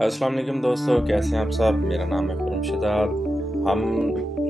अस्सलाम वालेकुम दोस्तों, कैसे हैं आप सब? मेरा नाम है खुरम शदाब। हम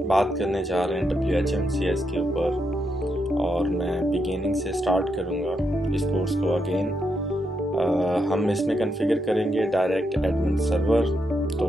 बात करने जा रहे हैं W H M C S के ऊपर और मैं बिगिनिंग से स्टार्ट करूँगा इस कोर्स को अगेन हम इसमें कन्फिगर करेंगे डायरेक्ट एडमिन सर्वर तो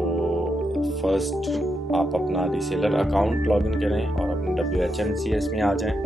फ़र्स्ट आप अपना रीसेलर अकाउंट लॉगिन करें और अपने W H M C S में आ जाएँ।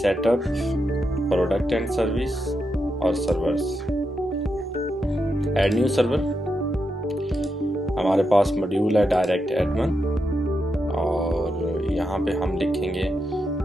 सेटअप प्रोडक्ट एंड सर्विस और सर्वर्स एड न्यू सर्वर हमारे पास मॉड्यूल है डायरेक्ट एडमन और यहाँ पे हम लिखेंगे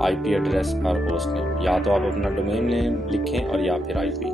आईपी एड्रेस और होस्ट नेम या तो आप अपना डोमेन नेम लिखें और या फिर आईपी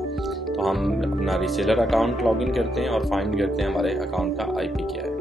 तो हम अपना रिसेलर अकाउंट लॉगिन करते हैं और फाइंड करते हैं हमारे अकाउंट का आईपी क्या है।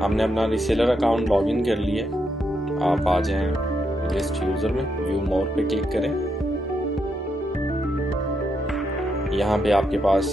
हमने अपना रिसेलर अकाउंट लॉगिन कर लिए। आप आ जाएँ लिस्ट यूज़र में व्यू मोर पे क्लिक करें। यहाँ पे आपके पास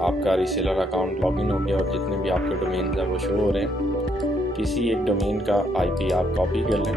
आपका रिसेलर अकाउंट लॉगिन हो गया और जितने भी आपके डोमेन है वो शो हो रहे हैं। किसी एक डोमेन का आईपी आप कॉपी कर लें।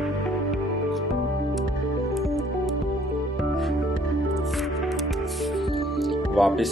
वापस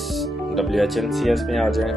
W H N C S में आ जाएँ।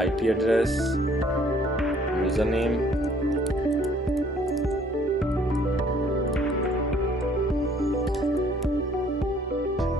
आईपी एड्रेस यूज़र नेम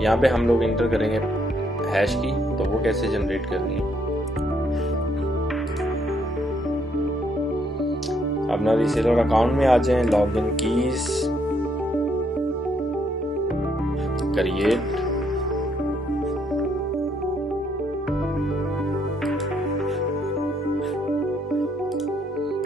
यहाँ पे हम लोग इंटर करेंगे हैश की तो वो कैसे जनरेट करनी है अपना रिसेलर अकाउंट में आ जाएँ login keys create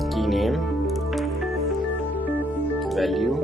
key name value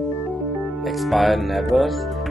expire never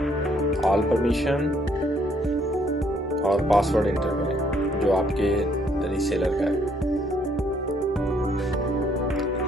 all permission और पासवर्ड इंटर करें जो आपके रीसेलर का है।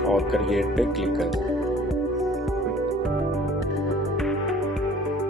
और क्रिएट पे क्लिक कर दें।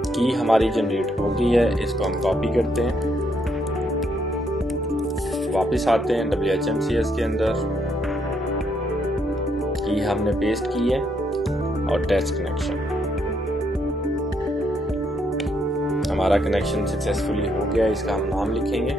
की हमारी जनरेट हो गई है, इसको हम कॉपी करते हैं। वापस आते हैं W H M C S के अंदर। की हमने पेस्ट की है और टेस्ट कनेक्शन हमारा कनेक्शन सक्सेसफुली हो गया, इसका हम नाम लिखेंगे।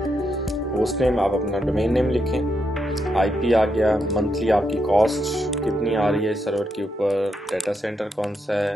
होस्ट नेम आप अपना डोमेन नेम लिखें। आईपी आ गया मंथली आपकी कॉस्ट कितनी आ रही है सर्वर के ऊपर डाटा सेंटर कौन सा है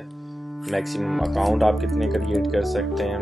मैक्सिमम अकाउंट आप कितने क्रिएट कर सकते हैं,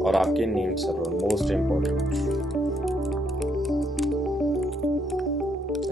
और आपके name server most important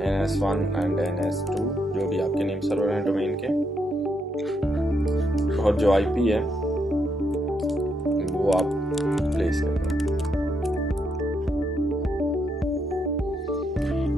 N S one and N S two जो भी आपके नेम सर्वर हैं डोमेन के, और जो आईपी है वो आप प्लेस कर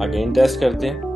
अगेन टेस्ट करते हैं।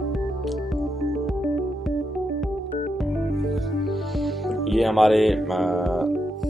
ये हमारे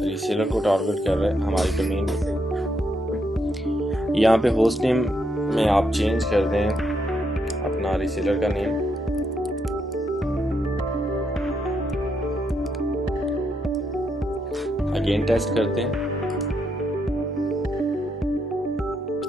रिसेलर को टारगेट कर रहे हैं, हमारी डोमेन यहाँ पे होस्ट नेम में आप चेंज कर दें अपना रिसेलर का नेम अगेन टेस्ट करते हैं।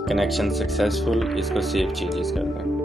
कनेक्शन सक्सेसफुल इसको सेव चेंजेस कर दें।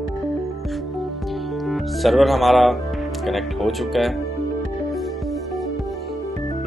सर्वर हमारा कनेक्ट हो चुका है।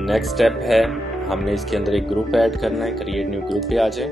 नेक्स्ट स्टेप है, हमने इसके अंदर एक ग्रुप ऐड करना है क्रिएट न्यू ग्रुप पे आ जाए।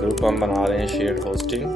ग्रुप हम बना रहे हैं शेयर्ड होस्टिंग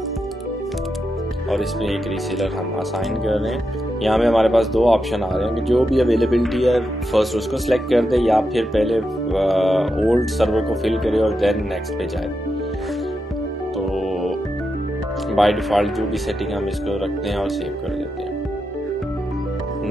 और इसमें एक रिसीलर हम असाइन कर रहे हैं। यहाँ में हमारे पास दो ऑप्शन आ रहे हैं कि जो भी अवेलेबिलिटी है फ़र्स्ट उसको सिलेक्ट कर दे या फिर पहले ओल्ड सर्वर को फिल करे और देन नेक्स्ट पे जाए। तो बाय डिफ़ॉल्ट जो भी सेटिंग हम इसको रखते हैं और सेव कर देते हैं।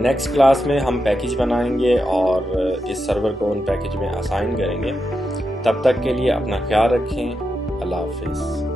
नेक्स्ट क्लास में हम पैकेज बनाएँगे और इस सर्वर को उन पैकेज में असाइन करेंगे। तब तक के लिए अपना ख्याल रखें। अल्लाह हाफिज़।